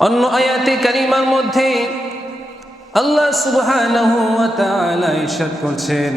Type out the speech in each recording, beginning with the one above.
অন্য আয়াতে কারিমার মধ্যে আল্লাহ সুবহানাহু ওয়া তাআলা ইরশাদ করছেন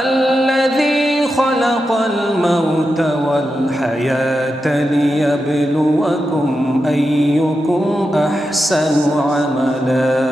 আল্লাযী খালাকাল মাউত ওয়াল হায়াতা লিয়াবলুয়াকুম আইয়ুকুম আহসানু আমালা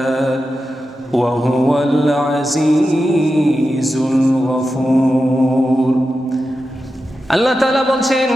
وهو العزيز الغفور الله تعالى بلشين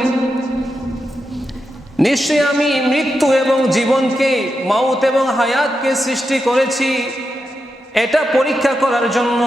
নিশ্চয় আমি মৃত্যু এবং জীবনকে, মাউত এবং হায়াতকে সৃষ্টি করেছি। এটা পরীক্ষা করার জন্য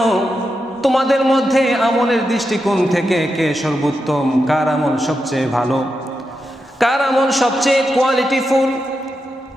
তোমাদের মধ্যে আমলের দৃষ্টিকোণ থেকে কে সর্বোত্তম, কার আমল সবচেয়ে ভালো? কার আমল সবচেয়ে কোয়ালিটিফুল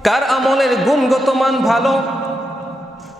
কার আমলের গুণগত মান ভালো?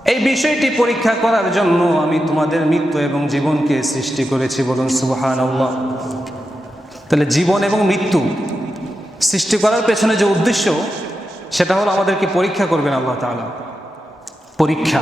এই বিষয়টি পরীক্ষা করার জন্য আমি তোমাদের মৃত্যু এবং জীবনকে সৃষ্টি করেছি বলুন সুবহান তাহলে জীবন এবং মৃত্যু সৃষ্টি করার পেছনে যে উদ্দেশ্য, সেটা হলো আমাদেরকে পরীক্ষা করবেন আল্লাহ তাআলা। পরীক্ষা।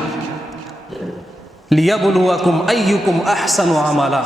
লিয়াবুলুয়াকুম আইয়ুকুম আহসানু আমালা।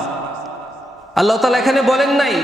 আল্লাহ তাআলা এখানে বলেন নাই,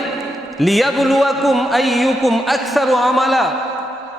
লিয়াবুলুয়াকুম আইয়ুকুম আকসারু আমালা।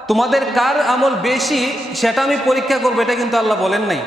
তোমাদের কার আমল বেশি, সেটা আমি পরীক্ষা করব, এটা কিন্তু আল্লাহ বলেন নাই।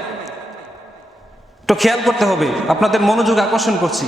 তো খেয়াল করতে হবে, আপনাদের মনোযোগ আকর্ষণ করছি।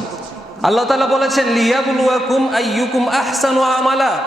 আল্লাহ তাআলা বলেছেন, লিয়াবুলুয়াকুম আইয়ুকুম আহসানু আমালা।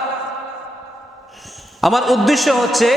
আমার উদ্দেশ্য হচ্ছে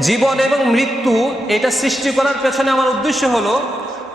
জীবন এবং মৃত্যু এটা সৃষ্টি করার পেছনে আমার উদ্দেশ্য হলো,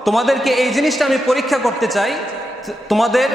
তোমাদেরকে এই জিনিসটা আমি পরীক্ষা করতে চাই তোমাদের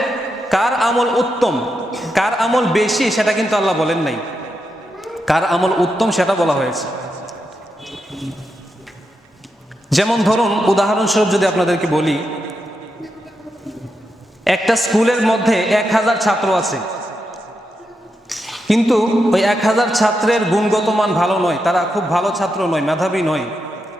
কার আমল উত্তম, কার আমল বেশি সেটা কিন্তু আল্লাহ বলেন নাই। কার আমল উত্তম সেটা বলা হয়েছে। যেমন ধরুন, উদাহরণস্বরূপ যদি আপনাদেরকে বলি, একটা স্কুলের মধ্যে এক হাজার ছাত্র আছে। কিন্তু ওই এক হাজার ছাত্রের গুণগত মান ভালো নয়, তারা খুব ভালো ছাত্র নয়, মেধাবী নয়,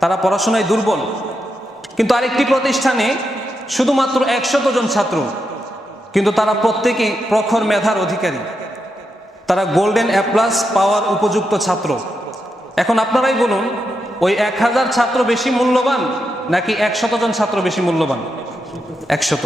তারা পড়াশোনায় দুর্বল। কিন্তু আরেকটি প্রতিষ্ঠানে শুধুমাত্র একশত জন ছাত্র, কিন্তু তারা প্রত্যেকেই প্রখর মেধার অধিকারী। তারা গোল্ডেন অ্যাপ্লাস পাওয়ার উপযুক্ত ছাত্র। এখন আপনারাই বলুন, ওই এক হাজার ছাত্র বেশি মূল্যবান নাকি একশত জন ছাত্র বেশি মূল্যবান? একশত।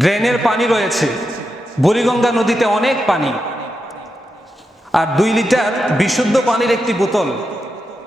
ড্রেনের পানি রয়েছে। বুড়িগঙ্গা নদীতে অনেক পানি। আর দুই লিটার বিশুদ্ধ পানির একটি বোতল।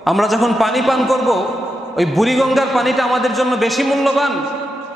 আমরা যখন পানি পান করব, ওই বুড়িগঙ্গার পানিটা আমাদের জন্য বেশি মূল্যবান,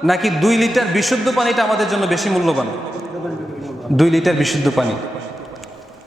নাকি দুই লিটার বিশুদ্ধ পানিটা আমাদের জন্য বেশি মূল্যবান? দুই লিটার বিশুদ্ধ পানি।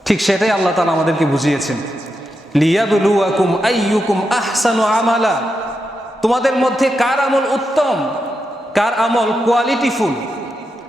ঠিক সেটাই আল্লাহ তালা আমাদেরকে বুঝিয়েছেন। আহসানু তোমাদের মধ্যে কার আমল উত্তম, কার আমল কোয়ালিটিফুল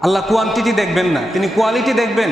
আল্লাহ কোয়ান্টিটি দেখবেন না। তিনি কোয়ালিটি দেখবেন।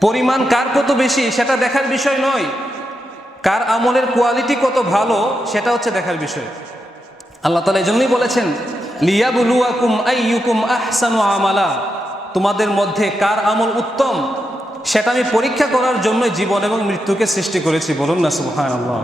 পরিমাণ কার কত বেশি, সেটা দেখার বিষয় নয়। কার আমলের কোয়ালিটি কত ভালো, সেটা হচ্ছে দেখার বিষয়। আল্লাহ তালা এই জন্যই বলেছেন, লিয়াবুলুয়াকুম আইয়ুকুম আহসানু আমালা। তোমাদের মধ্যে কার আমল উত্তম, সেটা আমি পরীক্ষা করার জন্য জীবন এবং মৃত্যুকে সৃষ্টি করেছি। বলুন না সুহান আল্লাহ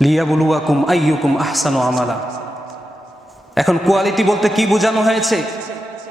লিয়াবুলুয়াকুম আইয়ুকুম আহসানু আমালা। এখন কোয়ালিটি বলতে কি বোঝানো হয়েছে?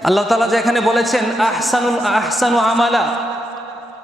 আল্লাহ তালা যে এখানে বলেছেন, আহসানুল, আহসানু আমালা।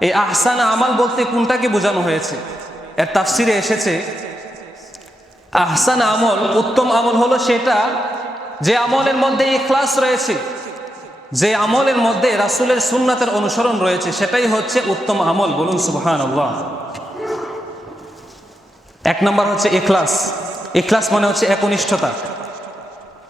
এই আহসান আমাল বলতে কোনটাকে বোঝানো হয়েছে? এর তাফসিরে এসেছে, আহসান আমল, উত্তম আমল হলো সেটা যে আমলের মধ্যে ইখলাস রয়েছে, যে আমলের মধ্যে রাসুলের সুন্নাতের অনুসরণ রয়েছে, সেটাই হচ্ছে উত্তম আমল। বলুন সুবহান এক নম্বর হচ্ছে এখলাস এখলাস মানে হচ্ছে একনিষ্ঠতা।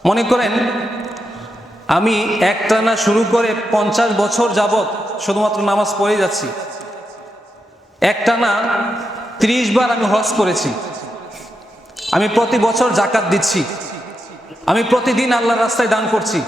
মনে করেন, আমি একটানা শুরু করে পঞ্চাশ বছর যাবৎ শুধুমাত্র নামাজ পড়ে যাচ্ছি। একটানা ত্রিশ বার আমি হজ করেছি। আমি প্রতি বছর জাকাত দিচ্ছি। আমি প্রতিদিন আল্লাহর রাস্তায় দান করছি।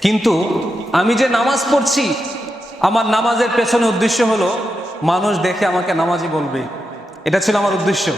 কিন্তু আমি যে নামাজ পড়ছি, আমার নামাজের পেছনে উদ্দেশ্য হলো, মানুষ দেখে আমাকে নামাজি বলবে। এটা ছিল আমার উদ্দেশ্য।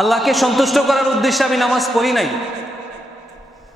আল্লাহকে সন্তুষ্ট করার উদ্দেশ্যে আমি নামাজ পড়ি নাই।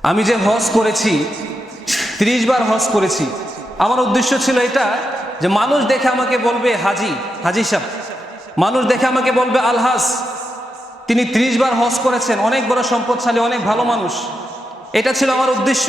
আমি যে হজ করেছি, ত্রিশ বার হজ করেছি, আমার উদ্দেশ্য ছিল এটা যে মানুষ দেখে আমাকে বলবে হাজি হাজি সাহ মানুষ দেখে আমাকে বলবে আলহাস তিনি ত্রিশ বার হজ করেছেন, অনেক বড় সম্পদশালী, অনেক ভালো মানুষ। এটা ছিল আমার উদ্দেশ্য।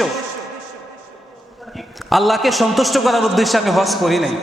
আল্লাহকে সন্তুষ্ট করার উদ্দেশ্যে আমি হজ করি নাই।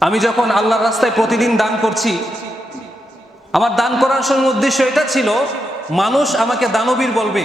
আমি যখন আল্লাহর রাস্তায় প্রতিদিন দান করছি আমার দান করার উদ্দেশ্য এটা ছিল, মানুষ আমাকে দানবীর বলবে।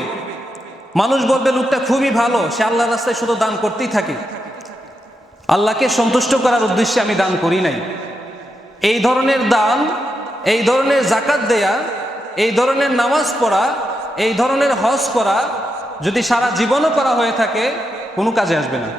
মানুষ বলবে, লোকটা খুবই ভালো, সে আল্লাহর রাস্তায় শুধু দান করতেই থাকে। আল্লাহকে সন্তুষ্ট করার উদ্দেশ্যে আমি দান করি নাই। এই ধরনের দান, এই ধরনের জাকাত দেয়া, এই ধরনের নামাজ পড়া, এই ধরনের হজ করা, যদি সারা জীবনও করা হয়ে থাকে, কোনো কাজে আসবে না।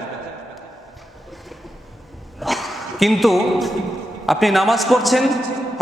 কিন্তু আপনি নামাজ পড়ছেন,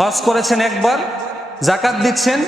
হজ করেছেন একবার জাকাত দিচ্ছেন,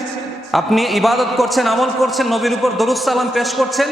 আপনি ইবাদত করছেন, আমল করছেন, নবীর উপর দরুসালাম পেশ করছেন,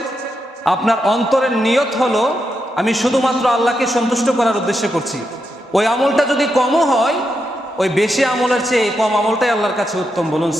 আপনার অন্তরের নিয়ত হলো, আমি শুধুমাত্র আল্লাহকে সন্তুষ্ট করার উদ্দেশ্যে করছি। ওই আমলটা যদি কমও হয়, ওই বেশি আমলের চেয়ে এই কম আমলটাই আল্লাহর কাছে উত্তম বলুন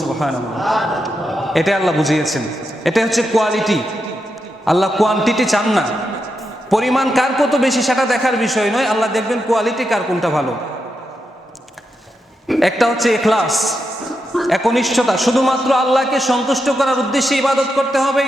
এটাই আল্লাহ বুঝিয়েছেন। এটা হচ্ছে কোয়ালিটি আল্লাহ কোয়ান্টিটি চান না। পরিমাণ কার কত বেশি সেটা দেখার বিষয় নয়, আল্লাহ দেখবেন কোয়ালিটি কার কোনটা ভালো। একটা হচ্ছে এখলাস। একনিষ্ঠতা, শুধুমাত্র আল্লাহকে সন্তুষ্ট করার উদ্দেশ্যে ইবাদত করতে হবে।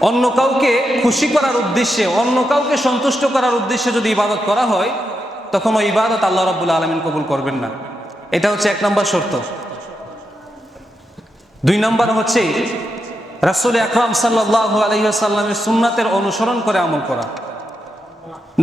অন্য কাউকে খুশি করার উদ্দেশ্যে, অন্য কাউকে সন্তুষ্ট করার উদ্দেশ্যে যদি ইবাদত করা হয়, তখন ওই ইবাদত আল্লাহ রাবুল আলমিন কবুল করবেন না। এটা হচ্ছে এক নম্বর শর্ত। দুই নম্বর হচ্ছে, রাসুল আকরাম সাল্লাহ আলহিহাসাল্লামের সুন্নাতের অনুসরণ করে আমল করা।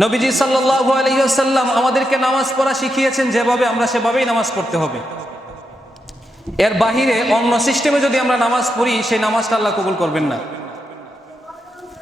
নবীজি সাল্লাহ আলহিহাসাল্লাম আমাদেরকে নামাজ পড়া শিখিয়েছেন, যেভাবে আমরা সেভাবেই নামাজ পড়তে হবে। এর বাহিরে অন্য সিস্টেমে যদি আমরা নামাজ পড়ি, সেই নামাজটা আল্লাহ কবুল করবেন না।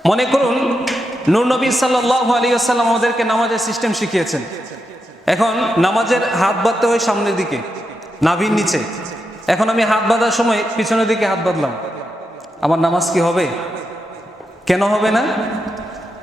মনে করুন, নূর নবী সাল্লাহ আলিয়াল্লাম আমাদেরকে নামাজের সিস্টেম শিখিয়েছেন। এখন নামাজের হাত বাঁধতে হয় সামনের দিকে, নাভির নিচে। এখন আমি হাত বাঁধার সময় পিছনের দিকে হাত বাঁধলাম। আমার নামাজ কি হবে? কেন হবে না?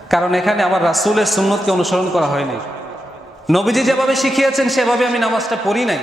কারণ এখানে আমার রাসুলের সুন্নতকে অনুসরণ করা হয়নি। নবীজি যেভাবে শিখিয়েছেন, সেভাবে আমি নামাজটা পড়ি নাই।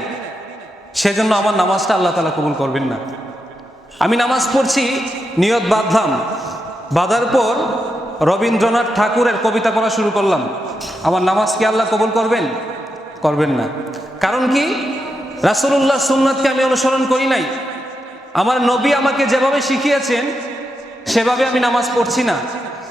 সেজন্য আমার নামাজটা আল্লাহ তালা কবুল করবেন না। আমি নামাজ পড়ছি, নিয়ত বাঁধলাম। বাঁধার পর রবীন্দ্রনাথ ঠাকুরের কবিতা পড়া শুরু করলাম। আমার নামাজ কি আল্লাহ কবুল করবেন? করবেন না। কারণ কি? রাসুল্লাহ সুন্নাতকে আমি অনুসরণ করি নাই। আমার নবী আমাকে যেভাবে শিখিয়েছেন, সেভাবে আমি নামাজ পড়ছি না।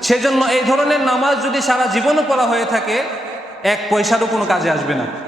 সেজন্য এই ধরনের নামাজ যদি সারা জীবনও পড়া হয়ে থাকে, এক পয়সারও কোনো কাজে আসবে না।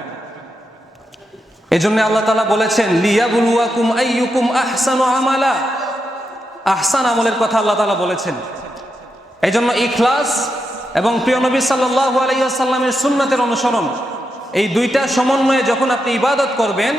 এজন্য আল্লাহ তালা বলেছেন, লিয়াবুলুয়াকুম আইয়ুকুম আহসানু আমালা। আহসান আমলের কথা আল্লাহ তালা বলেছেন। এই জন্য ইখলাস এবং প্রিয় নবী সাল্লাহ আলাইসাল্লামের সুন্নাতের অনুসরণ, এই দুইটা সমন্বয়ে যখন আপনি ইবাদত করবেন,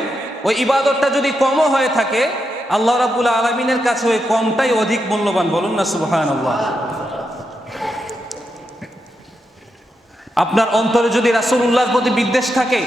ওই ইবাদতটা যদি কমও হয়ে থাকে, আল্লাহ রাবুল আলমিনের কাছে ওই কমটাই অধিক মূল্যবান। বলুন না সুবাহান আল্লাহ আপনার অন্তরে যদি রাসুল্লাহর প্রতি বিদ্বেষ থাকে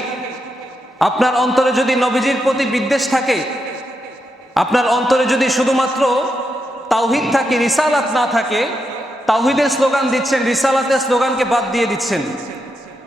আপনার অন্তরে যদি নবীজির প্রতি বিদ্বেষ থাকে, আপনার অন্তরে যদি শুধুমাত্র তাওহিদ থাকে, রিসালাত না থাকে, তাওহিদের স্লোগান দিচ্ছেন, রিসালাতের স্লোগানকে বাদ দিয়ে দিচ্ছেন।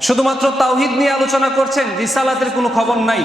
শুধুমাত্র তাওহিদ নিয়ে আলোচনা করছেন, রিসালাতের কোনো খবর নাই।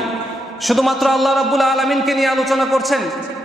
শুধুমাত্র আল্লাহ রাবুল আলমিনকে নিয়ে আলোচনা করছেন,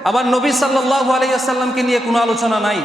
আবার নবী সাল্লাহ আলাইসাল্লামকে নিয়ে কোনো আলোচনা নাই।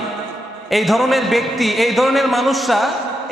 এই ধরনের ব্যক্তি, এই ধরনের মানুষরা,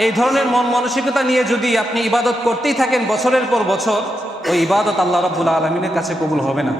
এই ধরনের মন মানসিকতা নিয়ে যদি আপনি ইবাদত করতেই থাকেন বছরের পর বছর ওই ইবাদত আল্লাহ রাবুল আলমিনের কাছে কবুল হবে না।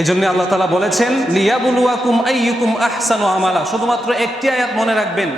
এই জন্য আল্লাহ তালা বলেছেন, লিয়াবুলুয়াকুম আইয়ুকুম আহসানু আমালা। শুধুমাত্র একটি আয়াত মনে রাখবেন,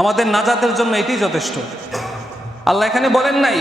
আমাদের নাজাতের জন্য এটি যথেষ্ট। আল্লাহ এখানে বলেন নাই,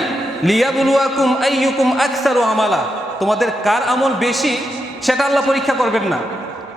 লিয়াবুলুয়াকুম আইয়ুকুম আকসারু আমালা। তোমাদের কার আমল বেশি, সেটা আল্লাহ পরীক্ষা করবেন না।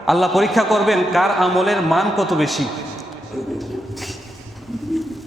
আল্লাহ পরীক্ষা করবেন কার আমলের মান কত বেশি।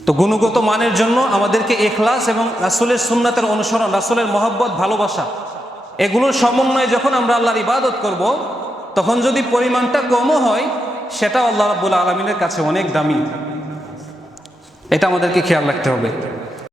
তো গুণগত মানের জন্য আমাদেরকে এখলাস এবং রাসুলের সুন্নাতের অনুসরণ, রাসুলের মহব্বত, ভালোবাসা এগুলোর সমন্বয়ে যখন আমরা আল্লাহর ইবাদত করব, তখন যদি পরিমাণটা কমও হয় সেটা আল্লাহ রাবুল আলমিনের কাছে অনেক দামি। এটা আমাদেরকে খেয়াল রাখতে হবে।